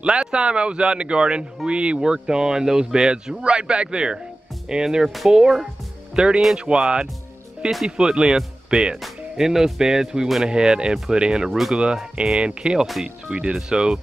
last time I was out in the garden, we worked on those beds right back there. And they're four 30 inch wide, 50 foot length beds. In those beds, we went ahead and put in arugula and kale seeds. We did a sow,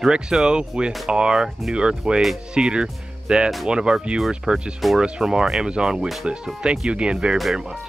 direct sow with our new Earthway seeder that one of our viewers purchased for us from our Amazon wish list. So thank you again very, very much.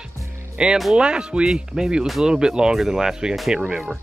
And last week, maybe it was a little bit longer than last week, I can't remember.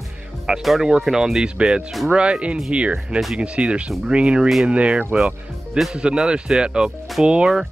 I started working on these beds right in here. And as you can see, there's some greenery in there. Well, this is another set of four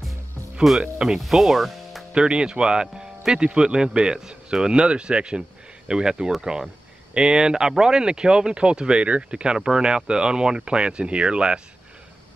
foot, I mean four 30 inch wide, 50 foot length beds. So another section that we have to work on. And I brought in the Kelvin cultivator to kind of burn out the unwanted plants in here last,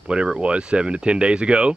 whatever it was, seven to 10 days ago.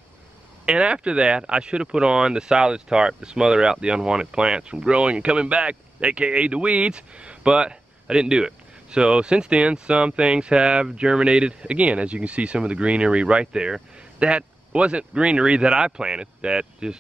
And after that, I should have put on the silage tarp to smother out the unwanted plants from growing and coming back, AKA the weeds, but I didn't do it. So since then, some things have germinated. Again, as you can see some of the greenery right there. That wasn't greenery that I planted, that just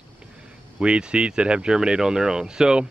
weed seeds that have germinated on their own. So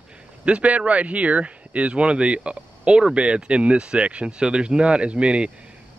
this bed right here is one of the uh, older beds in this section, so there's not as many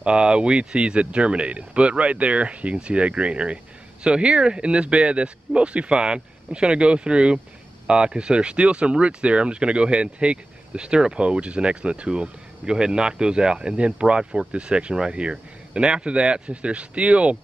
uh, weed seeds that germinated. But right there, you can see that greenery. So here in this bed that's mostly fine, I'm just gonna go through, because uh, there's still some roots there, I'm just gonna go ahead and take the stirrup hoe, which is an excellent tool, go ahead and knock those out, and then broad fork this section right here. And after that, since there's still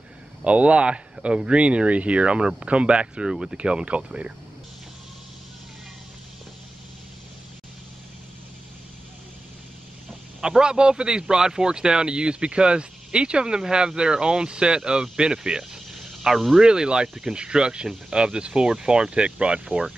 a lot of greenery here, I'm gonna come back through with the Kelvin cultivator. I brought both of these broad forks down to use because each of them have their own set of benefits. I really like the construction of this Forward Farm Tech broad fork.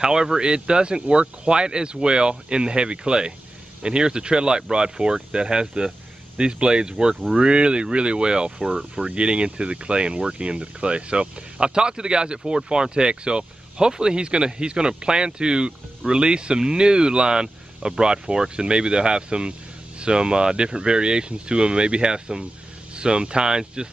However, it doesn't work quite as well in the heavy clay. And here's the Treadlite broad fork that has the, these blades work really, really well for, for getting into the clay and working into the clay. So I've talked to the guys at Forward Farm Tech, so hopefully he's gonna, he's gonna plan to release some new line of broad forks and maybe they'll have some some uh, different variations to them, maybe have some some tines just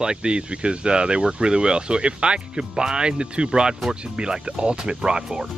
like these because uh, they work really well. So if I could combine the two broad forks, it'd be like the ultimate broad fork.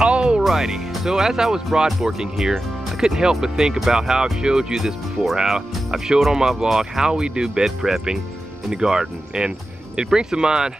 Alrighty, so as I was broad forking here, I couldn't help but think about how I've showed you this before, how I've showed on my vlog how we do bed prepping in the garden. And it brings to mind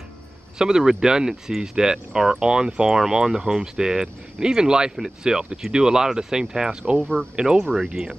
some of the redundancies that are on the farm, on the homestead, and even life in itself, that you do a lot of the same task over and over again.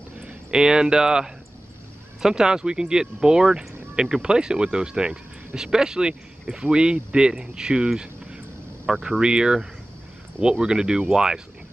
And uh, sometimes we can get bored and complacent with those things, especially if we didn't choose our career, what we're gonna do wisely.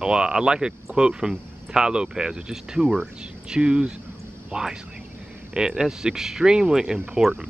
Uh, I like a quote from Tai Lopez, it's just two words, choose wisely. And that's extremely important.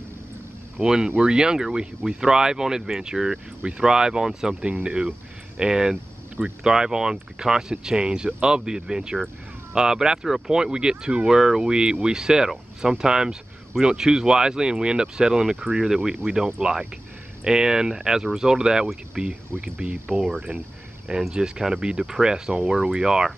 When we're younger, we, we thrive on adventure, we thrive on something new, and we thrive on the constant change of the adventure. Uh, but after a point, we get to where we, we settle. Sometimes we don't choose wisely and we end up settling a career that we, we don't like and as a result of that we could be we could be bored and and just kind of be depressed on where we are.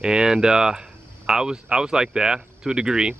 And uh, I was I was like that to a degree.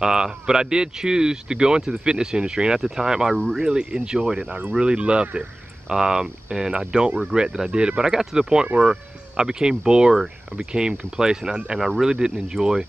Uh, but I did choose to go into the fitness industry and at the time I really enjoyed it. I really loved it. Um, and I don't regret that I did it. But I got to the point where I became bored. I became complacent and I, and I really didn't enjoy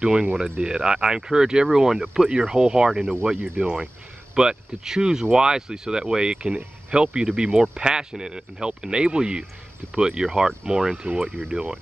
doing what I did. I, I encourage everyone to put your whole heart into what you're doing but to choose wisely so that way it can help you to be more passionate and help enable you to put your heart more into what you're doing.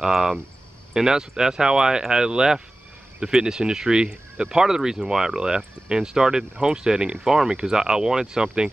Um, and that's that's how I, I left the fitness industry. Uh, part of the reason why I left and started homesteading and farming because I, I, wanted something.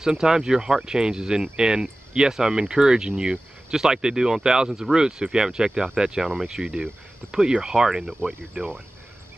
Sometimes your heart changes and, and yes, I'm encouraging you, just like they do on Thousands of Roots, if you haven't checked out that channel, make sure you do, to put your heart into what you're doing.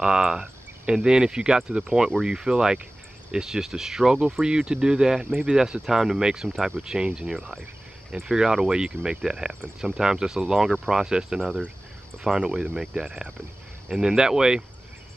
Uh, and then if you got to the point where you feel like it's just a struggle for you to do that, maybe that's the time to make some type of change in your life and figure out a way you can make that happen. Sometimes it's a longer process than others, but find a way to make that happen. And then that way,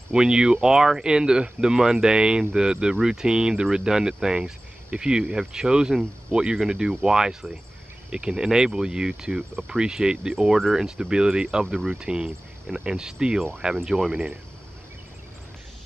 when you are in the, the mundane, the, the routine, the redundant things, if you have chosen what you're gonna do wisely, it can enable you to appreciate the order and stability of the routine and, and still have enjoyment in it.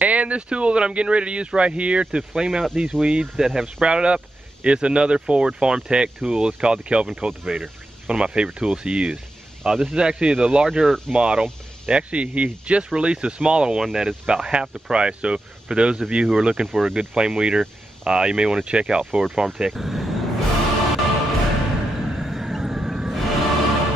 And this tool that I'm getting ready to use right here to flame out these weeds that have sprouted up is another Forward Farm Tech tool. It's called the Kelvin Cultivator. It's one of my favorite tools to use. Uh, this is actually the larger model. Actually, he just released a smaller one that is about half the price. So for those of you who are looking for a good flame weeder, uh, you may want to check out Forward Farm Tech.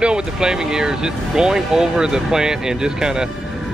Doing with the flaming here is just going over the plant and just kind of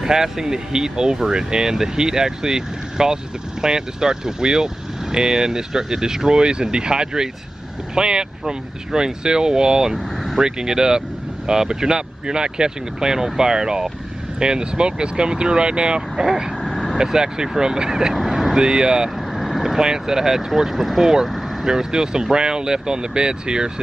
passing the heat over it. And the heat actually causes the plant to start to wilt and it, start, it destroys and dehydrates the plant from destroying the cell wall and breaking it up. Uh, but you're not, you're not catching the plant on fire at all. And the smoke that's coming through right now, that's actually from the, uh, the plants that I had torched before. There was still some brown left on the beds here, so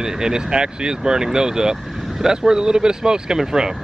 and it actually is burning those up. So that's where the little bit of smoke's coming from.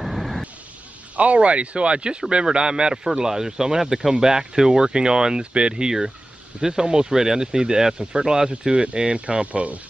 Alrighty, so I just remembered I'm out of fertilizer, so I'm gonna have to come back to working on this bed here. This is almost ready. I just need to add some fertilizer to it and compost.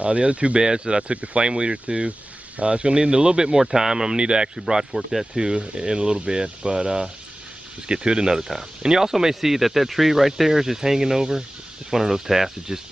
Uh, the other two beds that I took the flame weeder to, uh, it's gonna need a little bit more time. I'm gonna need to actually broad fork that too in a little bit, but uh, let's get to it another time. And you also may see that that tree right there is just hanging over. It's one of those tasks that just,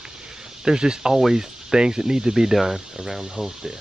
there's just always things that need to be done around the homestead.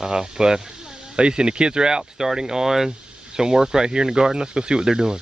Uh, but Lacie and the kids are out starting on some work right here in the garden. Let's go see what they're doing.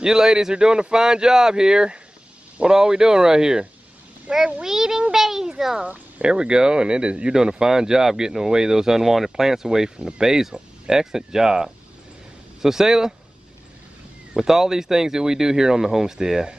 You ladies are doing a fine job here. What are we doing right here? We're weeding basil. There we go, and it is you're doing a fine job getting away those unwanted plants away from the basil. Excellent job. So Selah, with all these things that we do here on the homestead,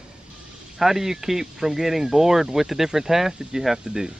how do you keep from getting bored with the different tasks that you have to do?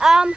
Um,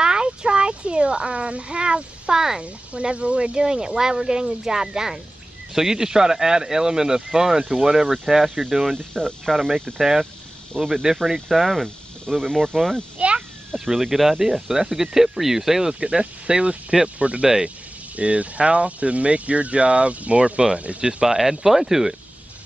I try to um, have fun whenever we're doing it while we're getting the job done. So you just try to add an element of fun to whatever task you're doing, just to try to make the task a little bit different each time and a little bit more fun? Yeah. That's a really good idea. So that's a good tip for you. Selah's, that's Selah's tip for today is how to make your job more fun. It's just by adding fun to it.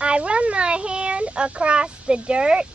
I run my hand across the dirt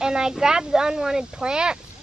and I grab the unwanted plants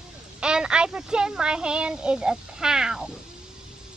and I pretend my hand is a cow.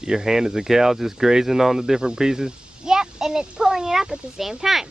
Your hand is a cow just grazing on the different pieces? Yep, and it's pulling it up at the same time.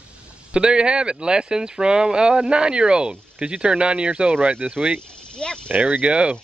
So there you have it, lessons from a nine-year-old. Because you turned nine years old right this week. Yep. There we go.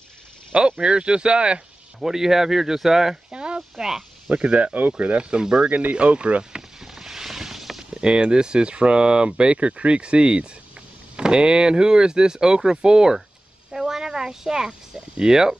Oh, here's Josiah. What do you have here, Josiah? Some okra. Look at that okra. That's some burgundy okra. And this is from Baker Creek Seeds. And who is this okra for? For one of our chefs. Yep.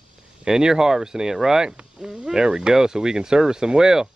And you're harvesting it, right? Mm -hmm. There we go, so we can service them well.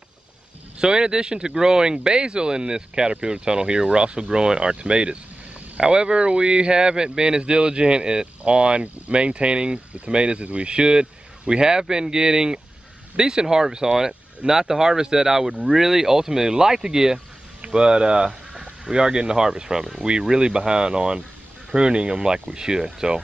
So in addition to growing basil in this caterpillar tunnel here, we're also growing our tomatoes. However, we haven't been as diligent on maintaining the tomatoes as we should. We have been getting decent harvest on it. Not the harvest that I would really ultimately like to get, but uh, we are getting the harvest from it. We're really behind on pruning them like we should. So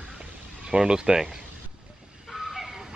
it's one of those things.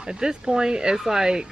At this point, it's like,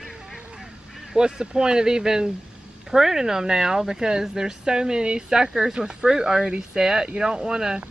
what's the point of even pruning them now? Because there's so many suckers with fruit already set. You don't want to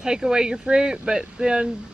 take away your fruit, but then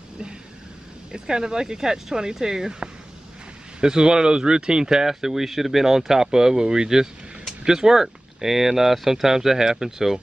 it's kind of like a catch-22. This was one of those routine tasks that we should have been on top of, but we just just weren't. And uh, sometimes that happens, so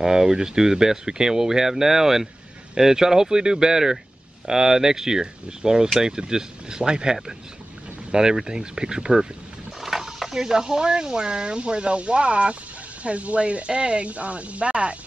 uh, we just do the best we can what we have now and, and try to hopefully do better uh, next year. Just one of those things that just, just life happens. Not everything's picture perfect. Here's a hornworm where the wasp has laid eggs on its back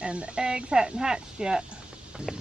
and the eggs hadn't hatched yet.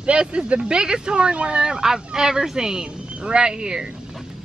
This is the biggest hornworm I've ever seen, right here.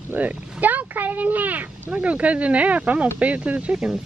Look. Don't cut it in half. I'm not gonna cut it in half. I'm gonna feed it to the chickens.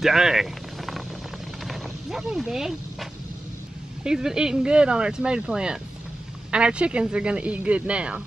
Dang. Nothing big. He's been eating good on our tomato plants. And our chickens are gonna eat good now.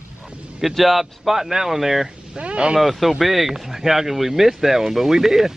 Good job spotting that one there. I don't know, it's so big. It's like, how can we miss that one? But we did.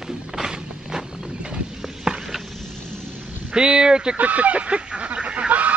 Here, chick, chick, chick, chick, chick.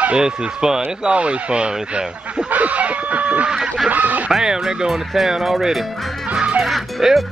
This is fun. It's always fun when it's happening. Bam, they're going to town already. Yep.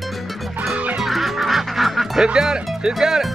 She's got it. She's got it.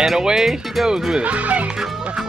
And away she goes with it.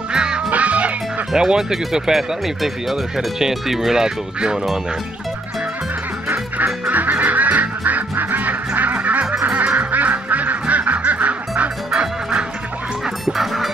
That one took it so fast, I don't even think the others had a chance to even realize what was going on there.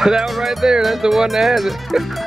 that one right there, that's the one that has it.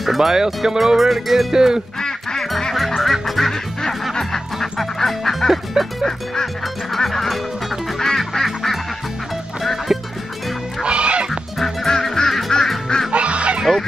Somebody else coming over there to get it too.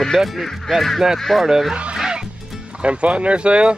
Oh, production got a snatch part of it. Having fun. Yeah.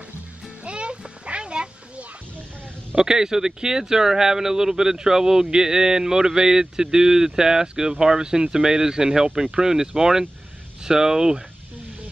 Okay, so the kids are having a little bit of trouble getting motivated to do the task of harvesting tomatoes and helping prune this morning. So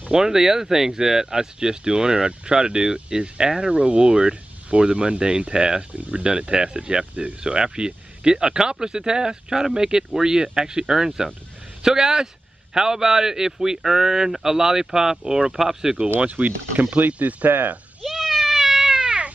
one of the other things that I suggest doing, or I try to do, is add a reward for the mundane task and redundant task that you have to do. So after you get accomplish the task, try to make it where you actually earn something. So guys, how about it if we earn a lollipop or a popsicle once we complete this task? Yeah!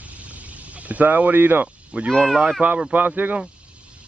Decide what do you want? Would you want a lollipop or a popsicle?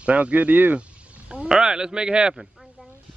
Sounds good to you. Mm-hmm. All right, let's make it happen. I'm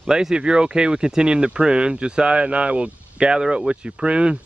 Lacie, if you're okay with continuing to prune, Josiah and I will gather up what you prune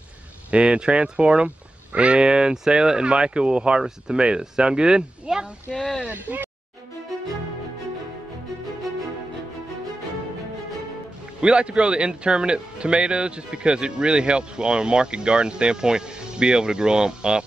and transport them. And Selah and Micah will harvest the tomatoes. Sound good? Yep. Good. We like to grow the indeterminate tomatoes just because it really helps on a market garden standpoint to be able to grow them up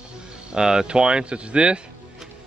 uh, twine such as this.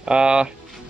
Uh,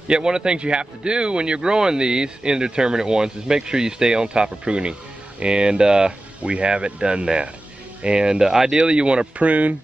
yet one of the things you have to do when you're growing these indeterminate ones is make sure you stay on top of pruning. And uh, we haven't done that. And uh, ideally you want to prune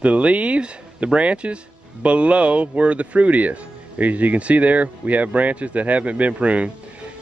the leaves, the branches, below where the fruit is. As you can see there, we have branches that haven't been pruned.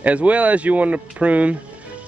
As well as you want to prune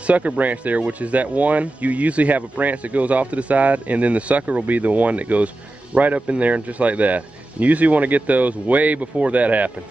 sucker branch there, which is that one. You usually have a branch that goes off to the side, and then the sucker will be the one that goes right up in there, and just like that. You usually want to get those way before that happens.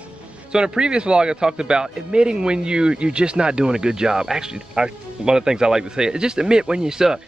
So in a previous vlog, I talked about admitting when you, you're just not doing a good job. Actually, I, one of the things I like to say is just admit when you suck.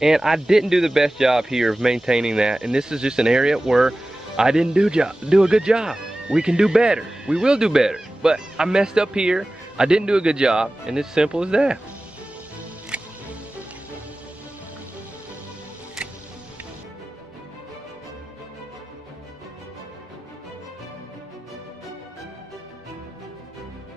And I didn't do the best job here of maintaining that. And this is just an area where I didn't do job, do a good job. We can do better. We will do better. But I messed up here. I didn't do a good job. And it's simple as that.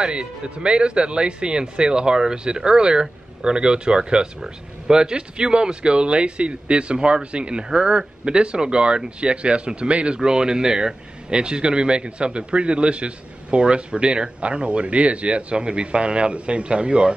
Alrighty, the tomatoes that Lacie and Selah harvested earlier are gonna go to our customers. But just a few moments ago, Lacie did some harvesting in her medicinal garden. She actually has some tomatoes growing in there, and she's gonna be making something pretty delicious for us for dinner. I don't know what it is yet, so I'm gonna be finding out at the same time you are.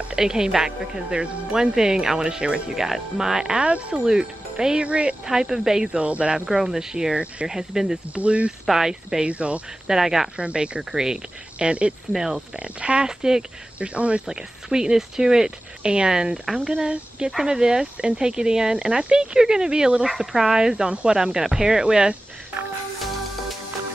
Stopped and came back because there's one thing I want to share with you guys. My absolute favorite type of basil that I've grown this year has been this blue spice basil that I got from Baker Creek and it smells fantastic there's almost like a sweetness to it and I'm gonna get some of this and take it in and I think you're gonna be a little surprised on what I'm gonna pair it with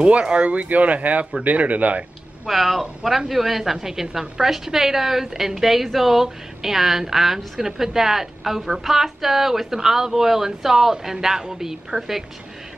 So what are we gonna have for dinner tonight? Well, what I'm doing is I'm taking some fresh tomatoes and basil and I'm just gonna put that over pasta with some olive oil and salt and that will be perfect.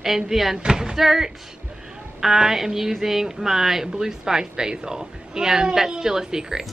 And then for dessert, I am using my blue spice basil and that's still a secret.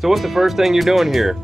So what's the first thing you're doing here?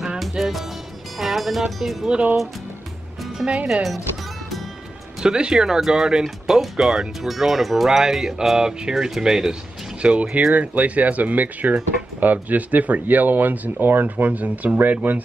I'm just having up these little tomatoes. So this year in our garden, both gardens, we're growing a variety of cherry tomatoes. So here, Lacie has a mixture of just different yellow ones and orange ones and some red ones.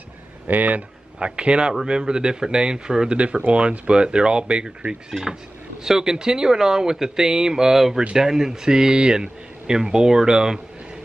And I cannot remember the different names for the different ones, but they're all Baker Creek seeds. So continuing on with the theme of redundancy and, and boredom,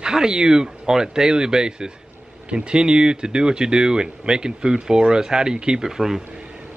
how do you, on a daily basis, continue to do what you do and making food for us? How do you keep it from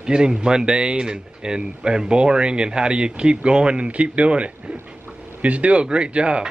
getting mundane and, and, and boring and how do you keep going and keep doing it? Because you do a great job.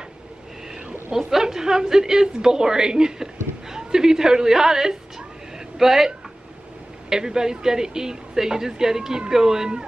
Well, sometimes it is boring, to be totally honest. But everybody's got to eat, so you just got to keep going.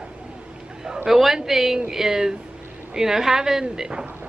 But one thing is, you know, having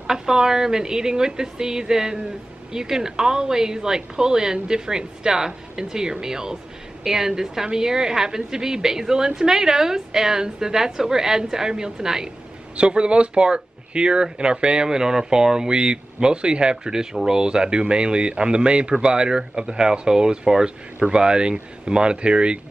a farm and eating with the seasons, you can always like pull in different stuff into your meals. And this time of year, it happens to be basil and tomatoes. And so that's what we're adding to our meal tonight. So for the most part, here in our family and on our farm, we mostly have traditional roles. I do mainly, I'm the main provider of the household as far as providing the monetary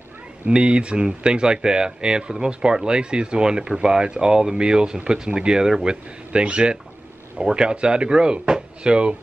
needs and things like that. And for the most part, Lacie is the one that provides all the meals and puts them together with things that I work outside to grow. So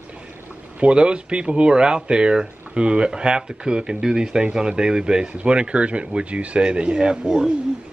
for those people who are out there who have to cook and do these things on a daily basis, what encouragement would you say that you have for them?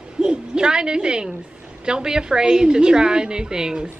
Try new things. Don't be afraid to try new things.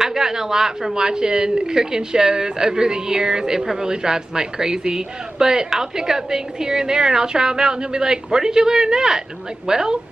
I've gotten a lot from watching cooking shows over the years. It probably drives Mike crazy. But I'll pick up things here and there and I'll try them out and he'll be like, where did you learn that? And I'm like, well,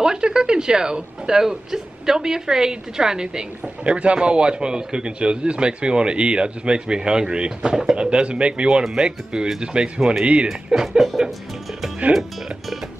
I watched a cooking show. So just don't be afraid to try new things. Every time I watch one of those cooking shows, it just makes me want to eat. It just makes me hungry. It doesn't make me want to make the food, it just makes me want to eat it.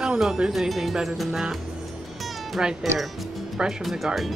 I don't know if there's anything better than that. Right there. Fresh from the garden.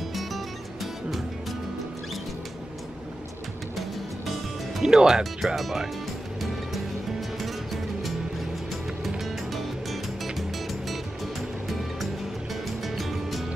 Mm. You know I have to try by.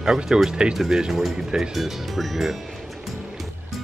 I wish there was Taste Division where you could taste this. It's pretty good.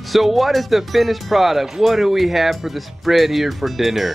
So what is the finished product? What do we have for the spread here for dinner?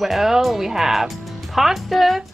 Well, we have pasta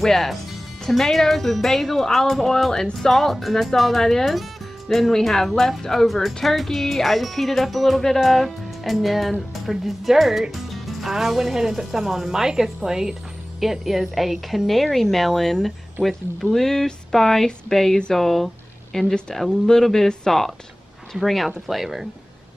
with tomatoes with basil, olive oil, and salt, and that's all that is. Then we have leftover turkey, I just heated up a little bit of. And then for dessert, I went ahead and put some on Micah's plate. It is a canary melon with blue spice basil and just a little bit of salt to bring out the flavor.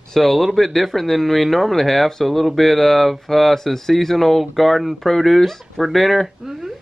So a little bit different than we normally have. So a little bit of uh, some seasonal garden produce for dinner. Mm -hmm.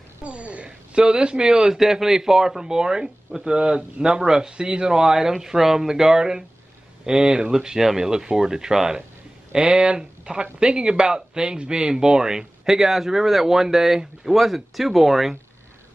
So this meal is definitely far from boring with a number of seasonal items from the garden. And it looks yummy. I look forward to trying it. And talk, thinking about things being boring. Hey guys, remember that one day? It wasn't too boring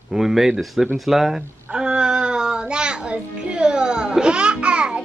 when we made the slip and slide? Oh, that was cool. yeah, I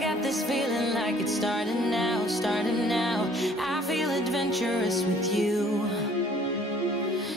got this feeling like it's starting now, starting now. I feel adventurous with you.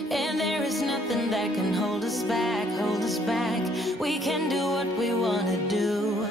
And there is nothing that can hold us back, hold us back. We can do what we want to do.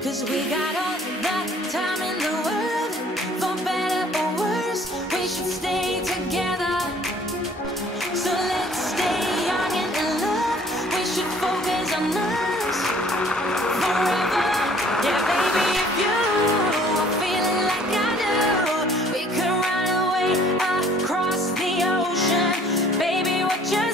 Cause we got all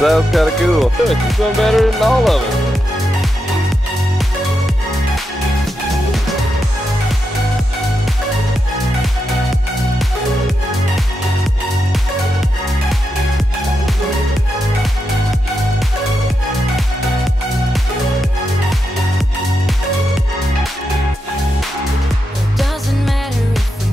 That was kind of cool. One better than all of it.